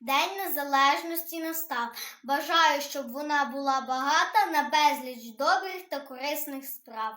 День Незалежності настав. Бажаю, щоб вона була багата на безліч добрих та корисних справ.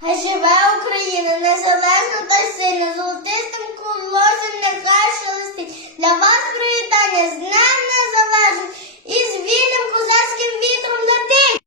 Хай живе Україна, незалежно та сильно, золотистим колосом нехай шелестить. Для вас привітання з Днем Незалежності і з вільним козацьким вітром летить.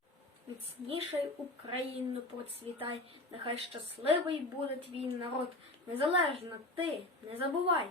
Міцніший Україну процвітай, нехай щасливий буде твій народ. Незалежно ти, не забувай,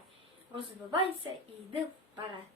розвивайся і йди вперед.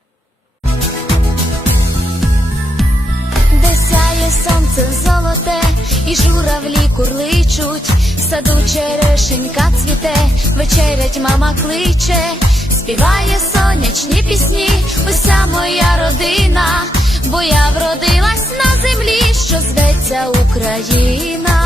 Де сяє сонце золоте, і журавлі курличуть, в саду черешенька цвіте, вечерять мама кличе, співає сонячні пісні, уся моя родина, бо я вродилась на землі, що зветься Україна.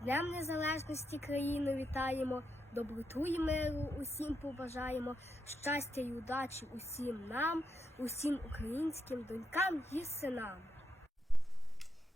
З Днем Незалежності країну вітаємо, доброту і миру усім побажаємо, щастя й удачі усім нам, усім українським донькам і синам.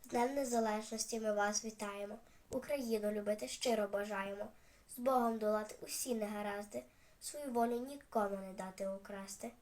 З Днем Незалежності ми вас вітаємо. Україну любити щиро бажаємо. З Богом долати усі негаразди, свою волю нікому не дати украсти.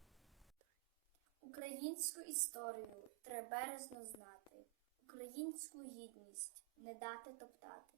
Українську історію треба бережно знати, українську гідність не дати топтати,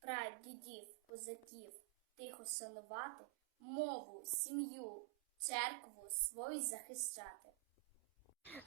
прадідів, козаків тихо шанувати, мову, сім'ю, церкву свою захищати.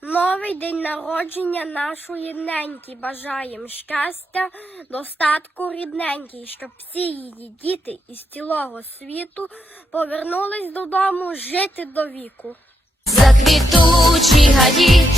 Новий день народження нашої неньки. Бажаєм щастя, достатку рідненький, щоб всі її діти із цілого світу повернулись додому жити до віку. Заквітучі гаї і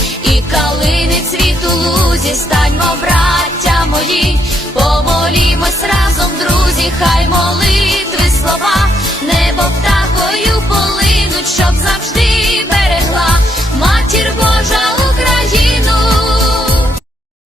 калини цвіту лузі, станьмо, браття мої, помолімось разом, друзі, хай молитви слова, небо птахою полинуть, щоб завжди берегла матір Божа Україну.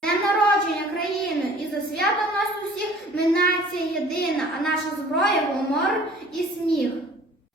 Днем народження країни і за свято нас усіх ми єдина, а наша зброя гумор і сміх.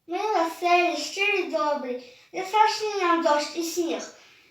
Ми веселі, щирі добрі, не страшні нам дощ і сніг.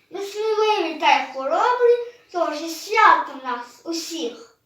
Ми сміливі та й хоробрі, тож і свято нас усіх.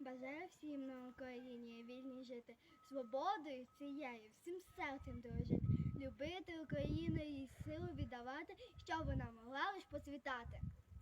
Бажаю всім на Україні вільні жити, свободою цією, всім серцем дорожити, любити Україну і силу віддавати, щоб вона могла лиш процвітати.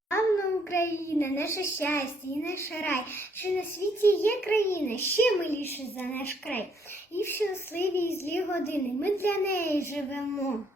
Славна Україна, наше щастя і наш рай, що на світі є країна, ще миліше за наш край. І в щасливі і злі години ми для неї живемо.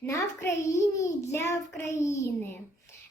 На Вкраїні і для України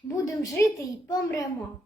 будемо жити і помремо.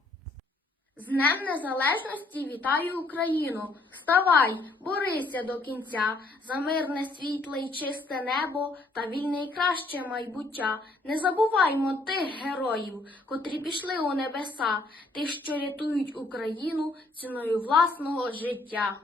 З Днем Незалежності вітаю Україну. Вставай, борися до кінця за мирне світле й чисте небо та вільне й краще майбуття. Не забуваймо тих героїв, котрі пішли у небеса, тих, що рятують Україну ціною власного життя.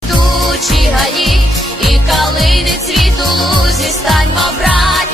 Тучі гаї і калини цвіту лузі, станьмо, мої,